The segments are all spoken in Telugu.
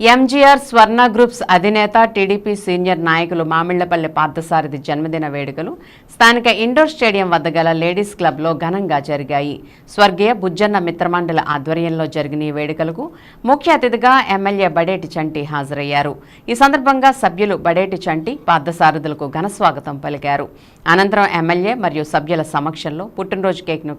ఎంజీఆర్ స్వర్ణ గ్రూప్స్ అధినేత టీడీపీ సీనియర్ నాయకులు మామిళ్ళపల్లి పార్థసారథి జన్మదిన వేడుకలు స్థానిక ఇండోర్ స్టేడియం వద్ద గల లేడీస్ క్లబ్లో ఘనంగా జరిగాయి. స్వర్గీయ బుజ్జన్న మిత్రమండలి ఆధ్వర్యంలో జరిగిన ఈ వేడుకలకు ముఖ్య అతిథిగా ఎమ్మెల్యే బడేటి చంటి హాజరయ్యారు. ఈ సందర్భంగా సభ్యులు బడేటి చంటి పార్థసారథులకు ఘన స్వాగతం పలికారు. అనంతరం ఎమ్మెల్యే మరియు సభ్యుల సమక్షంలో పుట్టినరోజు కేక్ను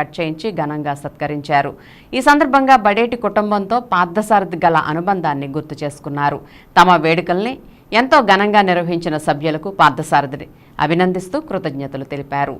కట్ చేయించి ఘనంగా సత్కరించారు. ఈ సందర్భంగా బడేటి కుటుంబంతో పార్థసారథి గల అనుబంధాన్ని గుర్తు చేసుకున్నారు. తమ వేడుకల్ని ఎంతో ఘనంగా నిర్వహించిన సభ్యులకు పార్థసారథిని అభినందిస్తూ కృతజ్ఞతలు తెలిపారు.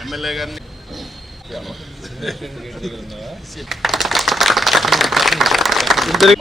ఎమ్మెల్యే గారిని.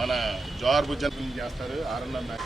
మన జోహార్ భుజన్ చేస్తారు ఆరున్నర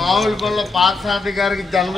మామూలు పనుల పార్థసారథి గారికి జన్మ.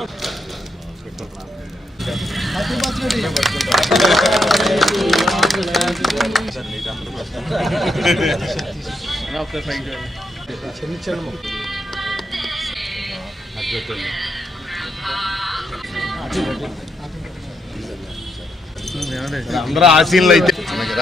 అందరూ ఆశీనులు అయితే మనకి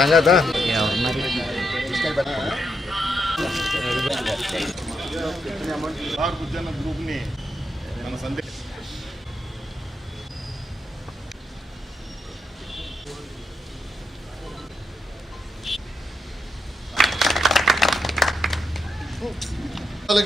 మన సందేశం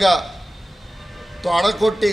గా తొడగొట్టి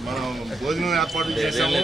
మనం భోజనం ఏర్పాట్లు చేసాము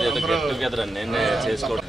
అందరూ నేను చేసుకోవడం.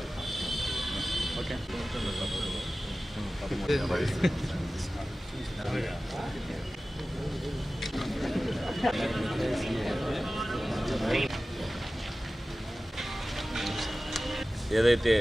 ఏదైతే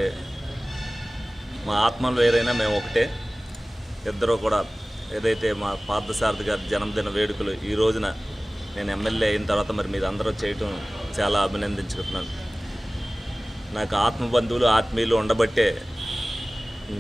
మా ఆత్మలు వేరైనా మేము ఒకటే. ఇద్దరు కూడా ఏదైతే మా పార్థసారథి గారి జన్మదిన వేడుకలు ఈ రోజున నేను ఎమ్మెల్యే అయిన తర్వాత మరి మీరు అందరూ చేయటం చాలా అభినందించుకుంటున్నాను. నాకు ఆత్మ బంధువులు ఆత్మీయులు ఉండబట్టే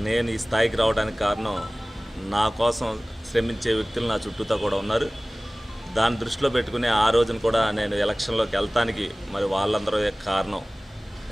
నేను ఈ స్థాయికి రావడానికి కారణం నా కోసం శ్రమించే వ్యక్తులు నా చుట్టూతో కూడా ఉన్నారు. దాన్ని దృష్టిలో పెట్టుకునే ఆ రోజున కూడా నేను ఎలక్షన్లోకి వెళ్తానికి మరి వాళ్ళందరూ కారణం?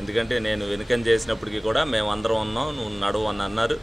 ఎందుకంటే నేను వెనుకం చేసినప్పటికీ కూడా మేము అందరం ఉన్నాం నువ్వు నడువు అని అన్నారు.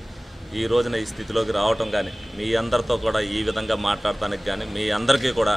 ఈ రోజున ఈ స్థితిలోకి రావటం కానీ మీ అందరితో కూడా ఈ విధంగా మాట్లాడటానికి కానీ మీ అందరికీ కూడా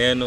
నేను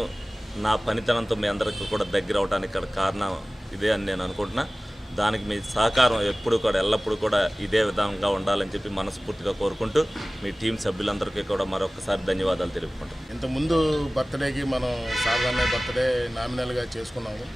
నా పనితనంతో మీ అందరికీ కూడా దగ్గర అవడానికి ఇక్కడ కారణం ఇదే అని నేను అనుకుంటున్నాను దానికి మీ సహకారం ఎప్పుడు కూడా ఎల్లప్పుడూ కూడా ఇదే విధంగా ఉండాలని చెప్పి మనస్ఫూర్తిగా కోరుకుంటూ మీ టీం సభ్యులందరికీ కూడా మరొకసారి ధన్యవాదాలు తెలుపుకుంటాం. ఇంతకుముందు బర్త్డేకి మనం సాధారణ బర్త్డే నామినల్గా చేసుకున్నాము.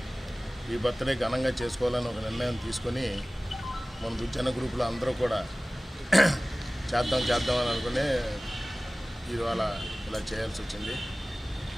ఈ బర్త్డే ఘనంగా చేసుకోవాలని ఒక నిర్ణయం తీసుకొని మన దుర్జన గ్రూపులో అందరూ కూడా చేద్దాం చేద్దాం అని అనుకుని ఇవాళ ఇలా చేయాల్సి వచ్చింది.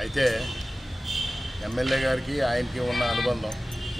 అయితే ఎమ్మెల్యే గారికి ఆయనకి ఉన్న అనుబంధం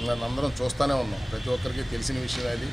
నన్ను అందరం చూస్తూనే ఉన్నాం. ప్రతి ఒక్కరికి తెలిసిన విషయం అది.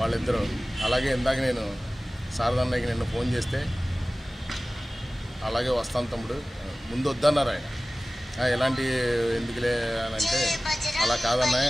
వాళ్ళిద్దరూ. అలాగే ఇందాక నేను శారదన్నయ్యకి నిన్న ఫోన్ చేస్తే అలాగే వస్తాను తమ్ముడు. ముందు వద్దన్నారు ఆయన. ఎలాంటి ఎందుకులే అని అంటే అలా కాదన్నా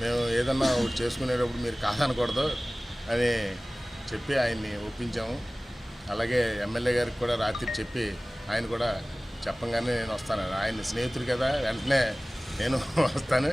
మేము ఏదన్నా ఒకటి చేసుకునేటప్పుడు మీరు కాదనకూడదు అని చెప్పి ఆయన్ని ఒప్పించాము. అలాగే ఎమ్మెల్యే గారికి కూడా రాత్రి చెప్పి ఆయన కూడా చెప్పంగానే నేను వస్తాను. ఆయన స్నేహితుడు కదా వెంటనే నేను వస్తాను.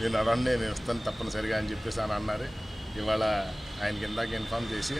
నేను అడండి నేను వస్తాను తప్పనిసరిగా అని చెప్పేసి అని అన్నారు. ఇవాళ ఆయనకి ఇందాక ఇన్ఫామ్ చేసి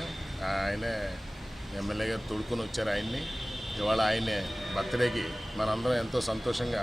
ఆయనే ఎమ్మెల్యే గారు తోడుకొని వచ్చారు ఆయన్ని. ఇవాళ ఆయనే బర్త్డేకి మనందరం ఎంతో సంతోషంగా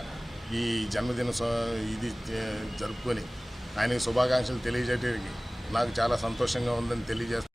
ఈ జన్మదిన సో- ఇది జరుపుకొని ఆయనకి శుభాకాంక్షలు తెలియజేయడానికి నాకు చాలా సంతోషంగా ఉందని తెలియజేస్తాను